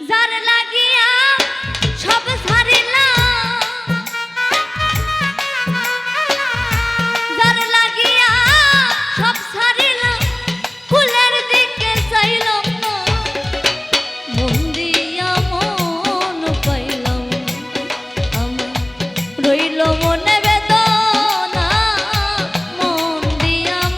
যার লাগিয়ে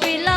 We love.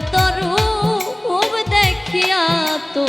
কত দেখিয়া তো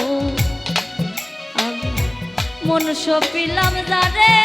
মন সপিলাম যারে।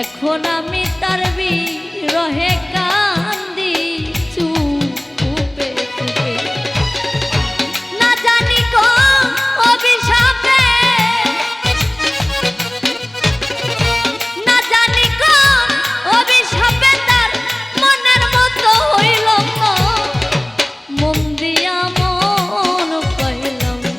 এখন আমি তার রহে কা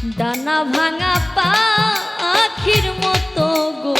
দানা ভাঙা পাখির মতো গো।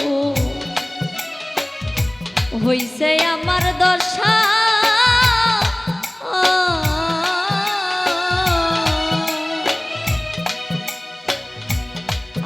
হইছে আমার দশা।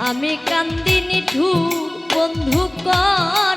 আমি কান্দিনি ঠু বন্ধু কর।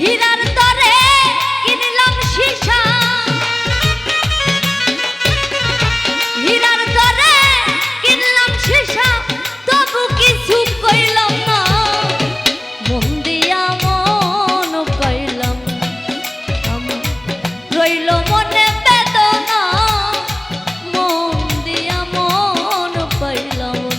Girar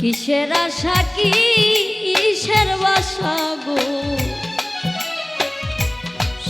কিসের আশা কি ঈশ্বর বাসাগো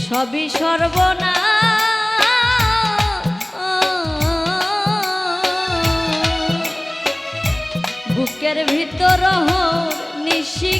সবই সর্বনা বুকের ভিতর নিশি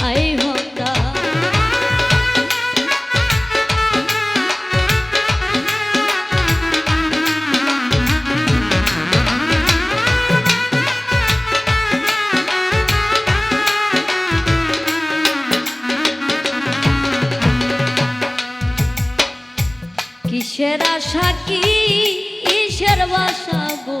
গো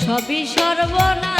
সবই সর্বনা।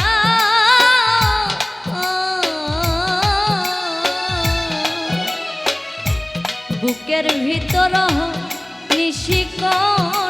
বুকের ভিতর নিশিকর।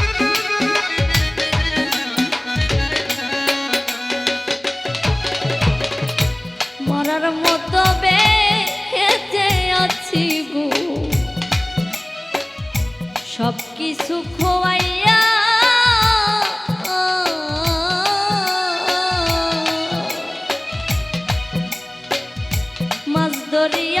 Gloria.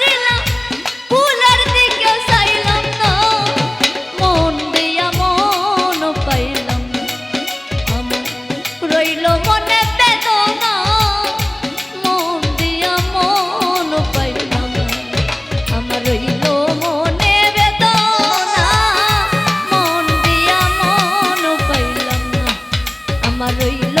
আমার রইল